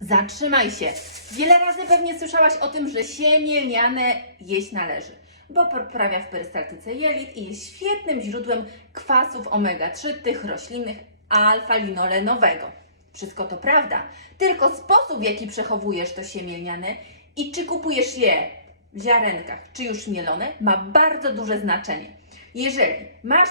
Zatrzymaj się. Wiele razy pewnie słyszałaś o tym, że siemię lniane jeść należy, bo poprawia w perystaltyce jelit i jest świetnym źródłem kwasów omega-3, tych roślinnych alfa-linolenowego. Wszystko to prawda, tylko sposób, w jaki przechowujesz to siemię lniane i czy kupujesz je w ziarenkach, czy już mielone, ma bardzo duże znaczenie. Jeżeli masz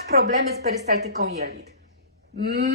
problemy z perystaltyką jelit,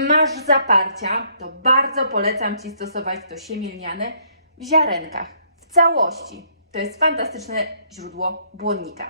masz zaparcia, to bardzo polecam Ci stosować to siemię lniane w ziarenkach, w całości. To jest fantastyczne źródło błonnika.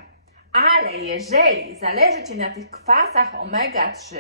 Ale jeżeli zależy Ci na tych kwasach omega-3,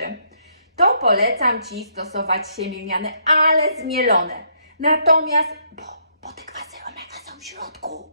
to polecam Ci stosować siemię lniane, ale zmielone. Natomiast, bo, bo te kwasy omega są w środku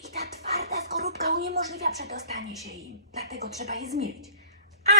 i ta twarda skorupka uniemożliwia przedostanie się im, dlatego trzeba je zmielić.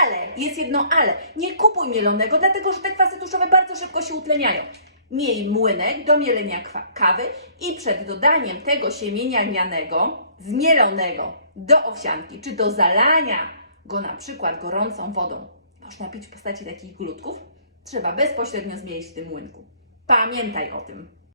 Ale, jest jedno ale, nie kupuj mielonego, dlatego że te kwasy tłuszczowe bardzo szybko się utleniają. Miej młynek do mielenia kawy i przed dodaniem tego siemienia lnianego, zmielonego do owsianki, czy do zalania go na przykład gorącą wodą, można pić w postaci takich glutków, trzeba bezpośrednio zmielić w tym młynku. Pamiętaj o tym.